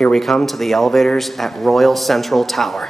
Here we come to the elevators at Royal Central Tower.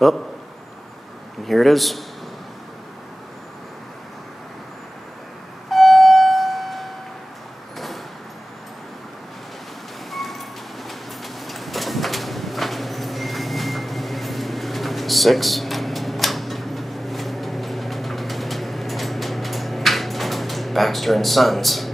Oh, and here it is. Six. Baxter and Sons.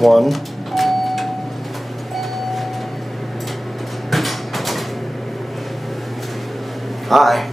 One. Hi.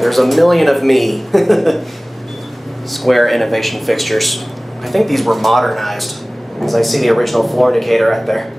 There's a million of me. Square innovation fixtures. I think these were modernized, because I see the original floor indicator right there.